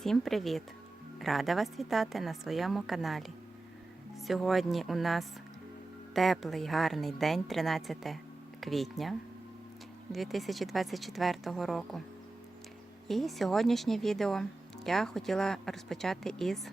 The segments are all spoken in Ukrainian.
Всім привіт! Рада вас вітати на своєму каналі. Сьогодні у нас теплий гарний день, 13 квітня 2024 року. І сьогоднішнє відео я хотіла розпочати із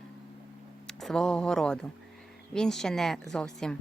свого городу. Він ще не зовсім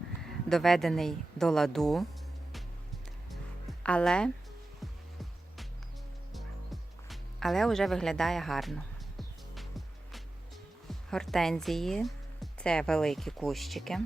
доведений до ладу, але, але вже виглядає гарно. Гортензії це великі кущики.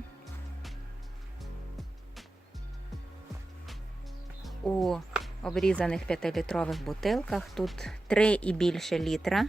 У обрізаних 5-літрових бутилках тут 3 і більше літра.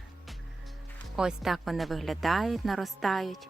Ось так вони виглядають, наростають.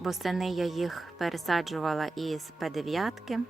Восени я їх пересаджувала із П9,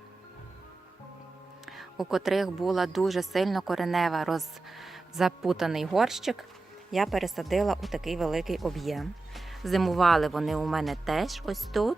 у котрих була дуже сильно коренева роззапутаний горщик. Я пересадила у такий великий об'єм. Зимували вони у мене теж ось тут.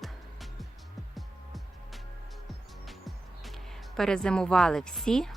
Перезимували всі.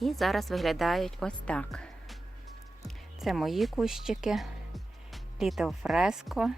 І зараз виглядають ось так. Це мої кущики Little Fresco.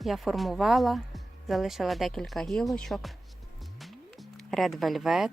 Я формувала, залишила декілька гілочок. Red Velvet.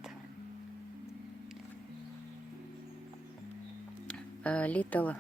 Е, Little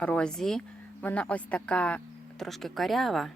Розі. Вона ось така трошки карява,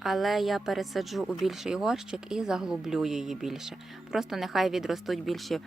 але я пересаджу у більший горщик і заглублю її більше. Просто нехай відростуть більші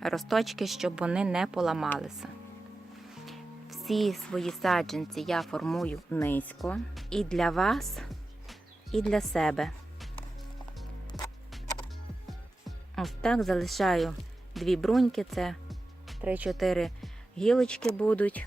росточки, щоб вони не поламалися. Всі свої саджанці я формую низько і для вас, і для себе. Ось так залишаю дві бруньки, це 3-4 гілочки будуть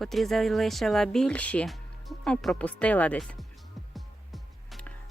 котрі залишила більші, ну, пропустила десь.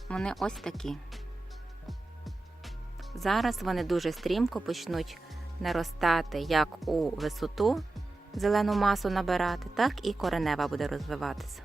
Вони ось такі. Зараз вони дуже стрімко почнуть наростати як у висоту, зелену масу набирати, так і коренева буде розвиватися.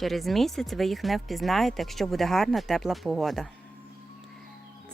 Через місяць ви їх не впізнаєте, якщо буде гарна тепла погода.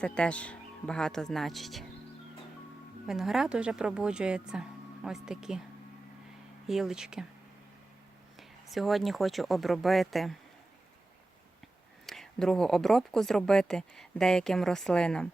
Це теж багато значить. Виноград вже пробуджується. Ось такі гілочки. Сьогодні хочу обробити, другу обробку зробити деяким рослинам,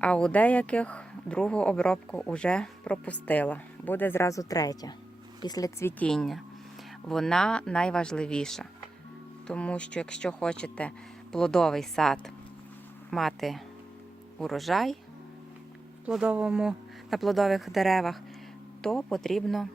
а у деяких другу обробку вже пропустила. Буде зразу третя після цвітіння. Вона найважливіша, тому що якщо хочете плодовий сад мати урожай плодовому, на плодових деревах, то потрібно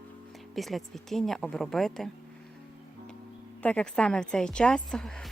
після цвітіння обробити. Так як саме в цей час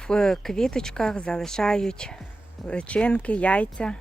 в квіточках залишають личинки, яйця,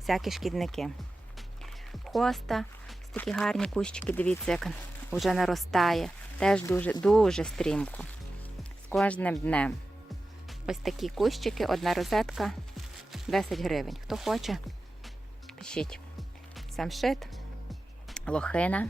всякі шкідники. Хоста, ось такі гарні кущики, дивіться, як вже наростає. Теж дуже дуже стрімко. З кожним днем. Ось такі кущики, одна розетка 10 гривень. Хто хоче, пишіть. Самшит, лохина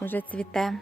вже цвіте.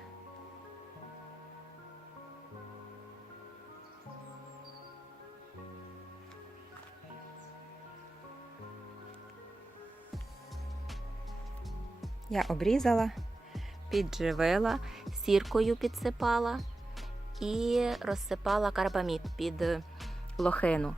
Я обрізала, підживила, сіркою підсипала і розсипала карбамід під лохину.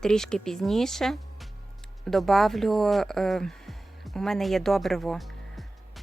Трішки пізніше добавлю, е, у мене є добриво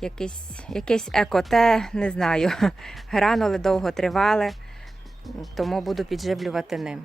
якесь, якесь екоте, не знаю. Гранули довго тривали, тому буду підживлювати ним.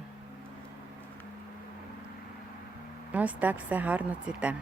Ось так все гарно цвіте.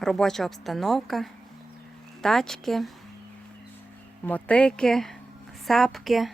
Робоча обстановка, тачки, мотики, сапки.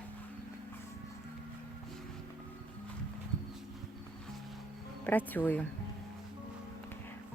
Працюю.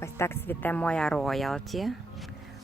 Ось так світе моя роялті.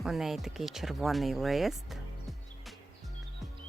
У неї такий червоний лист.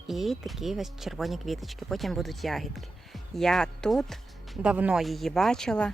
І такі ось червоні квіточки. Потім будуть ягідки. Я тут давно її бачила,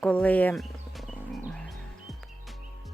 коли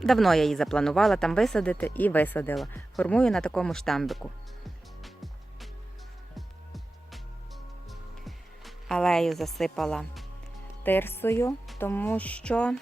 давно я її запланувала там висадити і висадила. Формую на такому штамбику. Алею засипала тирсою, тому що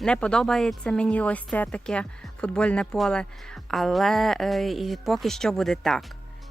Не подобається мені ось це таке футбольне поле, але е, і поки що буде так.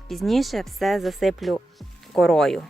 Пізніше все засиплю корою.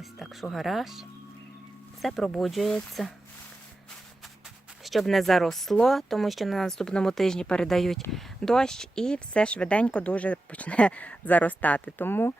Ось так, що. Все пробуджується. Щоб не заросло, тому що на наступному тижні передають дощ і все швиденько дуже почне заростати. Тому,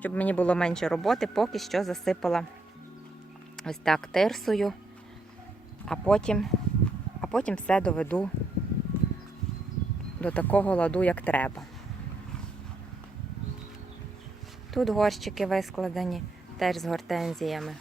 щоб мені було менше роботи, поки що засипала ось так тирсою, а потім, а потім все доведу до такого ладу, як треба. Тут горщики вискладені, теж з гортензіями.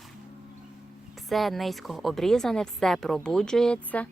Все низько обрізане, все пробуджується.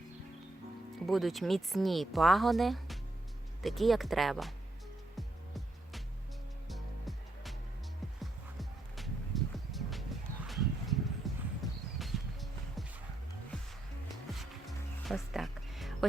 Будуть міцні пагони, такі, як треба.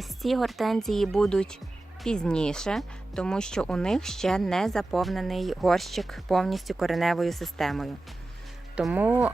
Ось ці гортензії будуть пізніше, тому що у них ще не заповнений горщик повністю кореневою системою. Тому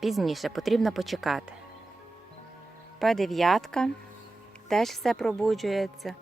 пізніше потрібно почекати. П9 теж все пробуджується.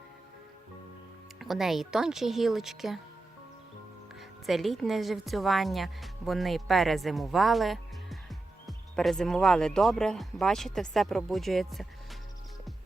У неї тонші гілочки. Це літнє живцювання, вони перезимували. Перезимували добре, бачите, все пробуджується.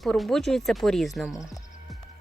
Пробуджується по-різному.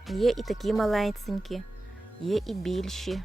Є і такі маленькі, є і більші.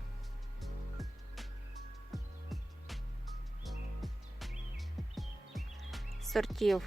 Сортів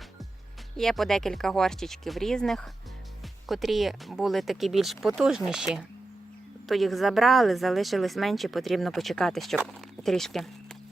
є по декілька горщичків різних, котрі були такі більш потужніші, то їх забрали, залишились менші, потрібно почекати, щоб трішки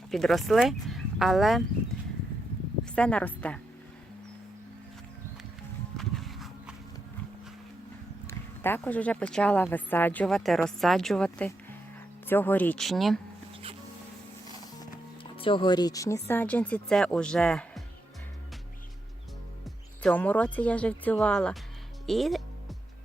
підросли, але все наросте. Також вже почала висаджувати, розсаджувати цьогорічні. Цьогорічні саджанці це уже в цьому році я живцювала і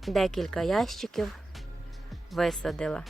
декілька ящиків висадила.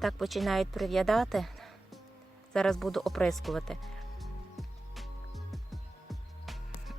Так починають прив'ядати. Зараз буду оприскувати.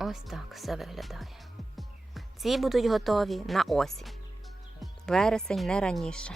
Ось так все виглядає. Ці будуть готові на осінь. Вересень не раніше.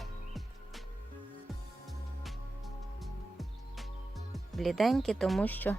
Бліденькі, тому що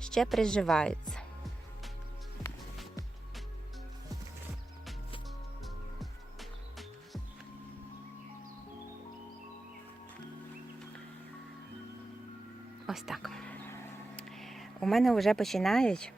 ще приживаються. Ось так. У мене вже починають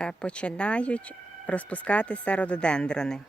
е, починають розпускатися рододендрони.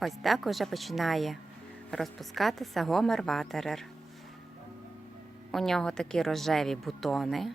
Ось так уже починає розпускатися гомер ватерер. У нього такі рожеві бутони,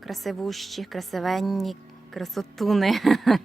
красивущі, красивенні, красотуни.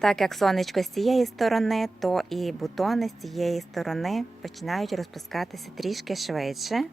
Так як сонечко з цієї сторони, то і бутони з цієї сторони починають розпускатися трішки швидше,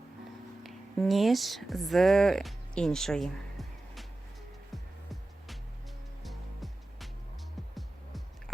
ніж з іншої.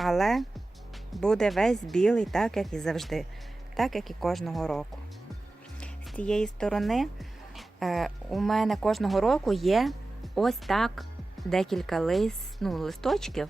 Але буде весь білий, так як і завжди, так як і кожного року. З цієї сторони е, у мене кожного року є ось так декілька лист, ну, листочків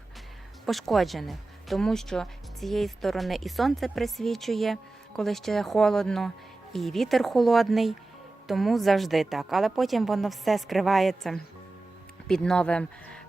пошкоджених, тому що з цієї сторони і сонце присвічує, коли ще холодно, і вітер холодний, тому завжди так. Але потім воно все скривається під новим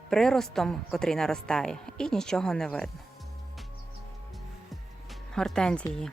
приростом, котрий наростає, і нічого не видно. Гортензії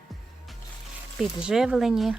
підживлені,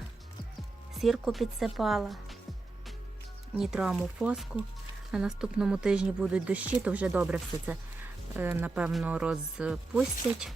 сірку підсипала, нітроамофоску. На наступному тижні будуть дощі, то вже добре все це, е, напевно, розпустять.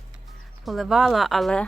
Поливала, але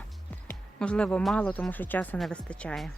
можливо мало, тому що часу не вистачає.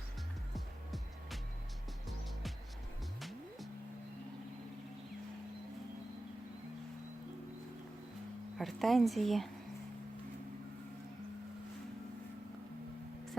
Гортензії.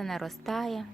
все наростає.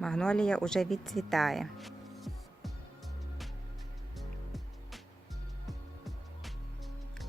Магнолія вже відцвітає.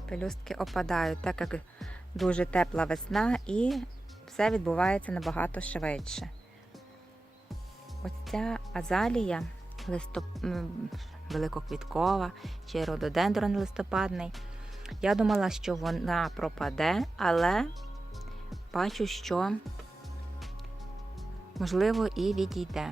Пелюстки опадають, так як дуже тепла весна і все відбувається набагато швидше. Ось ця азалія листоп... великоквіткова чи рододендрон листопадний. Я думала, що вона пропаде, але бачу, що можливо і відійде.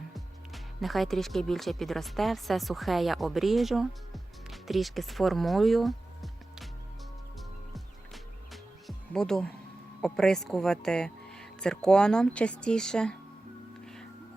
Нехай трішки більше підросте, все сухе я обріжу, трішки сформую. Буду оприскувати цирконом частіше.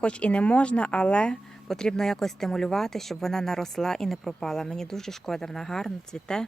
Хоч і не можна, але потрібно якось стимулювати, щоб вона наросла і не пропала. Мені дуже шкода, вона гарно цвіте.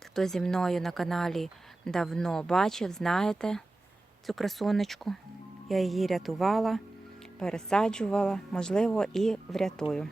Хто зі мною на каналі давно бачив, знаєте цю красунечку. Я її рятувала, пересаджувала, можливо, і врятую.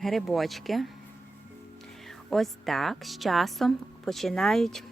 Грибочки. Ось так з часом починають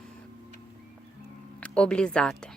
облізати.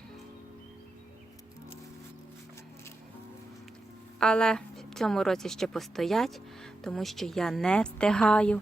Але цьому році ще постоять, тому що я не встигаю,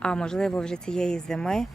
а можливо вже цієї зими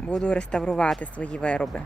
буду реставрувати свої вироби.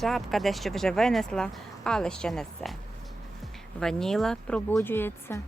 Жабка дещо вже винесла, але ще не все. Ваніла пробуджується.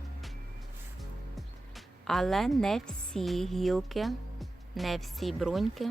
Але не всі гілки, не всі бруньки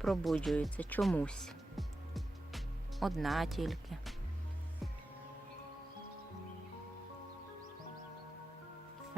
пробуджуються чомусь. Одна тільки.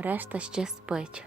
Решта ще спить.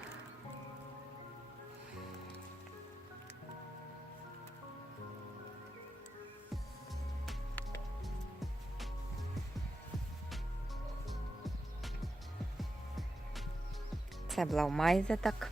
Це блаумайзе так.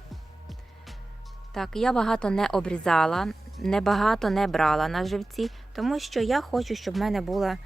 Так, я багато не обрізала, не багато не брала на живці, тому що я хочу, щоб в мене була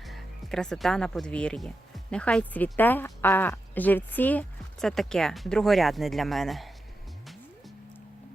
красота на подвір'ї. Нехай цвіте, а живці це таке другорядне для мене.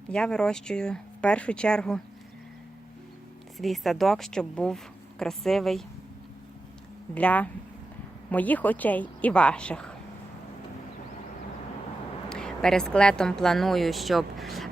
Я вирощую в першу чергу свій садок, щоб був красивий для моїх очей і ваших. Пересклетом планую, щоб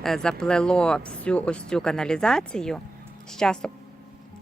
е, заплело всю ось цю каналізацію. З часом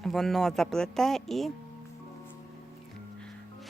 воно заплете і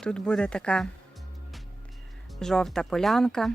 тут буде така жовта полянка.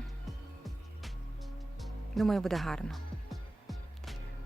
Думаю, буде гарно.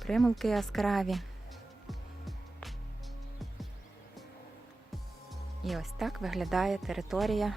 Примулки яскраві. І ось так виглядає територія.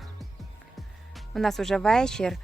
У нас вже вечір.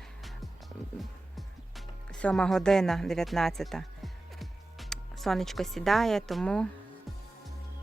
7 година 19. Сонечко сідає, тому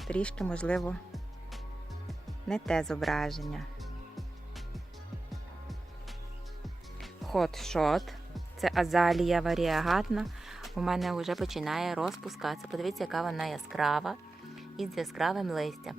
трішки, можливо, не те зображення. Хот-шот. Це азалія варіагатна. У мене вже починає розпускатися. Подивіться, яка вона яскрава із яскравим листям.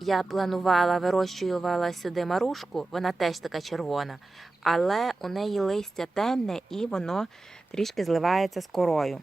Я планувала, вирощувала сюди марушку, вона теж така червона, але у неї листя темне і воно трішки зливається з корою.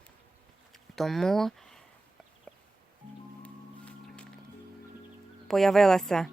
Тому появилася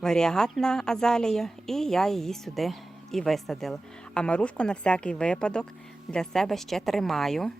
варіагатна азалія, і я її сюди і висадила. А марушку на всякий випадок для себе ще тримаю,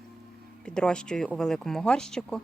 підрощую у великому горщику,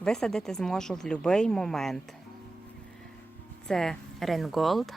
висадити зможу в будь-який момент. Це Ренголд.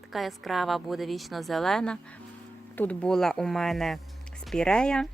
Така яскрава буде вічно зелена. Тут була у мене спірея,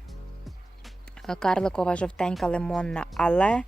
карликова жовтенька лимонна, але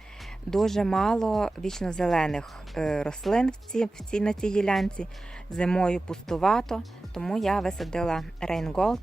дуже мало вічно-зелених е, рослин в цій, в цій, на цій ділянці. Зимою пустувато, тому я висадила Рейнголд,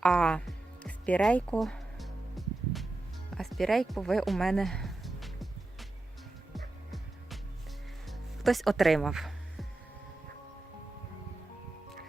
а спірейку, а спірейку ви у мене хтось отримав.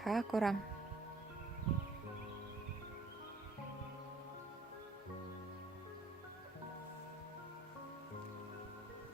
Хакура.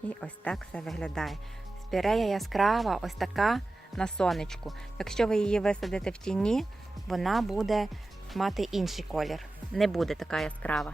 І ось так все виглядає. Спірея яскрава, ось така на сонечку. Якщо ви її висадите в тіні, вона буде мати інший колір. Не буде така яскрава.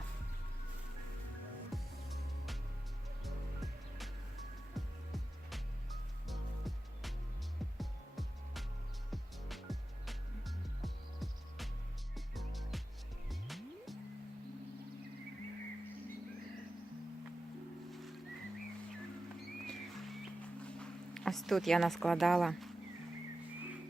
Ось тут я наскладала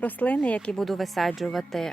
рослини, які буду висаджувати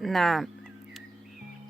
на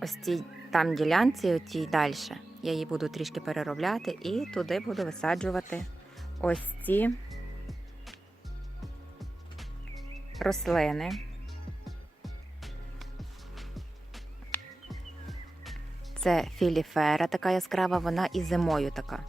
ось цій там ділянці, отій далі. Я її буду трішки переробляти і туди буду висаджувати ось ці рослини. Це філіфера, така яскрава, вона і зимою така.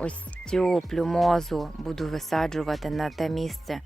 Ось цю плюмозу буду висаджувати на те місце,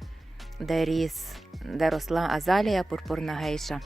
де ріс, де росла азалія, пурпурна гейша.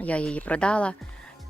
Я її продала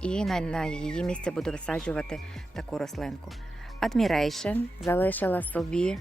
і на, на її місце буду висаджувати таку рослинку. Admiration залишила собі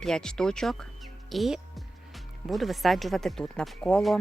5 штучок і буду висаджувати тут навколо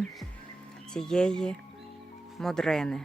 цієї модрини.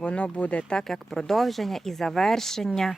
Воно буде так, як продовження і завершення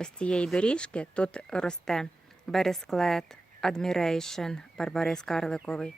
ось цієї доріжки. Тут росте бересклет, адмірейшн, барбарис карликовий.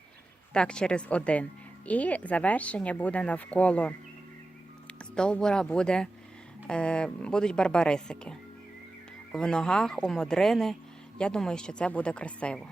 Так, через один. І завершення буде навколо стовбура буде, е, будуть барбарисики. В ногах, у модрини. Я думаю, що це буде красиво.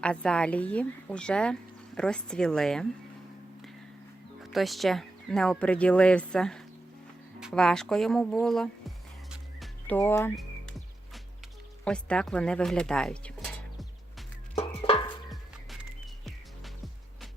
Азалії вже розцвіли. Хто ще не оприділився, важко йому було, то ось так вони виглядають.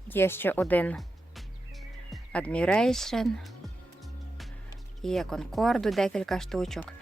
Є ще один Admiration, є Конкорду декілька штучок.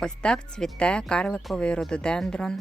Ось так цвіте карликовий рододендрон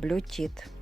Blue Tit.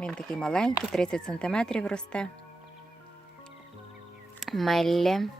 Він такий маленький, 30 см росте. Меллі,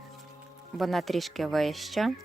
вона трішки вища.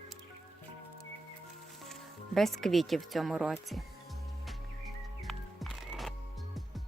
Без квітів в цьому році.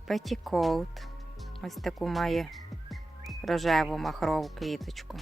Петікоут. Ось таку має рожеву махрову квіточку.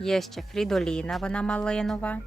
Є ще фрідоліна, вона малинова,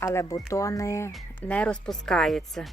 але бутони не розпускаються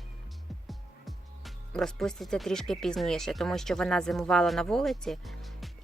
розпуститься трішки пізніше, тому що вона зимувала на вулиці,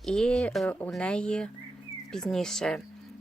і е, у неї пізніше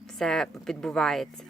все відбувається.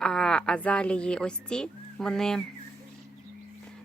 А азалії ось ці, вони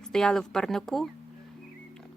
стояли в парнику,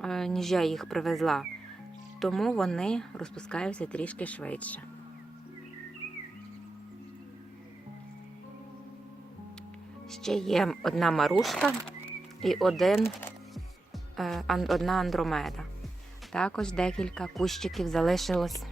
е, ніж я їх привезла, тому вони розпускаються трішки швидше. Ще є одна марушка і один одна андромеда. Також декілька кущиків залишилось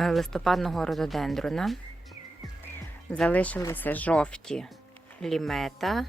е, листопадного рододендрона. Залишилися жовті лімета,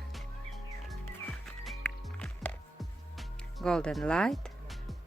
Golden Light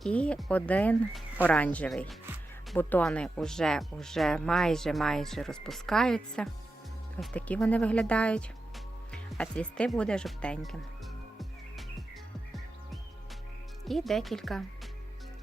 і один оранжевий. Бутони вже, вже майже майже розпускаються. Ось такі вони виглядають, а цвісти буде жовтеньким. І декілька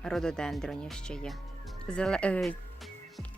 рододендронів ще є. Е,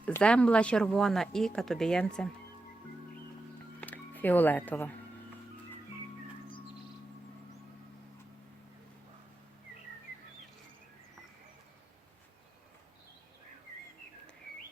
Зембла червона і катобієнце фіолетова.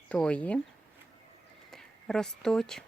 Тої ростуть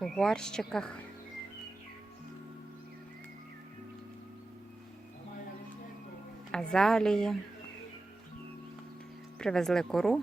у горщиках. Азалії. Привезли кору,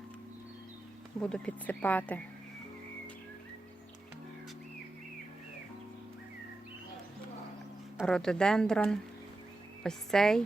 буду підсипати. Рододендрон, ось цей.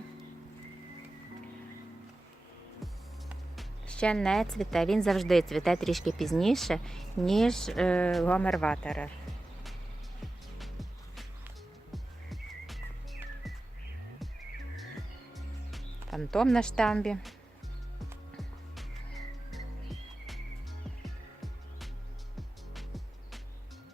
Ще не цвіте, він завжди цвіте трішки пізніше, ніж е, гомер. Фантом на штамбі.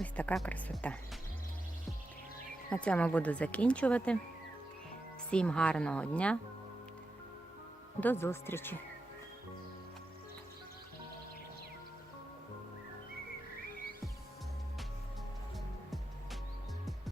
Ось така красота. На цьому буду закінчувати. Всім гарного дня. До зустрічі!